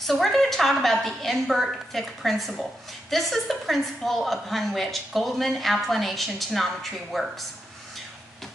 So we're going to talk about the Imbert-Fick principle. This is the principle upon which Goldmann-Applanation tonometry works.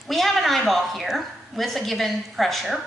We have an eyeball here with a given pressure,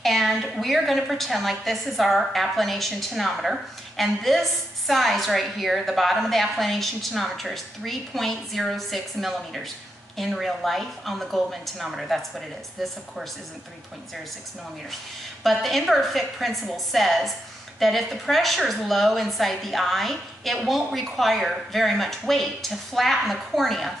and we are going to pretend like this is our applanation tonometer, and this size right here, the bottom of the applanation tonometer is 3.06 millimeters in real life on the Goldmann tonometer. That's what it is. This, of course, isn't 3.06 millimeters. But the Imbert-Fick principle says that if the pressure is low inside the eye, it won't require very much weight to flatten the cornea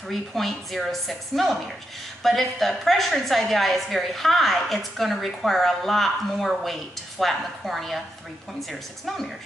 3.06 millimeters. But if the pressure inside the eye is very high, it's going to require a lot more weight to flatten the cornea 3.06 millimeters.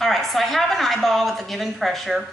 All right, so I have an eyeball with a given pressure,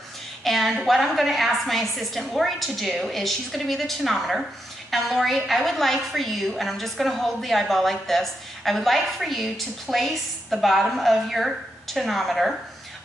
and what I'm going to ask my assistant Lori to do is she's going to be the tonometer, and Lori, I would like for you, and I'm just going to hold the eyeball like this, I would like for you to place the bottom of your tonometer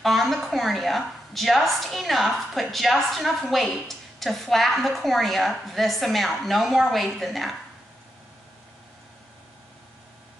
on the cornea just enough, put just enough weight to flatten the cornea this amount. No more weight than that.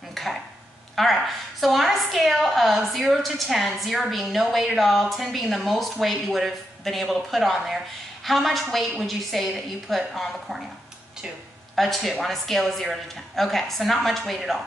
Okay. All right, so on a scale of 0 to 10, 0 being no weight at all, 10 being the most weight you would have been able to put on there, how much weight would you say that you put on the cornea? Two. A 2 on a scale of 0 to 10. Okay, so not much weight at all.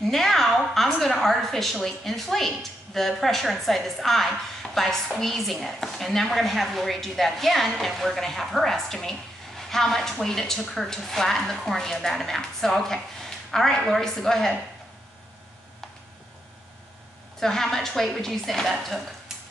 Now I'm going to artificially inflate the pressure inside this eye by squeezing it. And then we're going to have Lori do that again, and we're going to have her estimate how much weight it took her to flatten the cornea that amount. So, okay. All right, Lori, so go ahead. So how much weight would you say that took?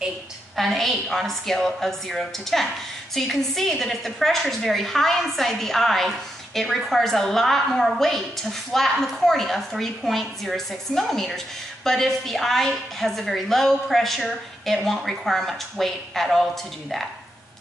Eight. An 8 on a scale of 0 to 10. So you can see that if the pressure is very high inside the eye, it requires a lot more weight to flatten the cornea, 3.06 millimeters. But if the eye has a very low pressure, it won't require much weight at all to do that.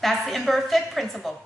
That's the Imbert Fick principle.